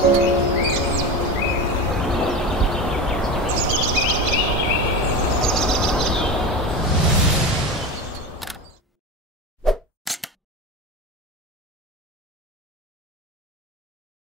Música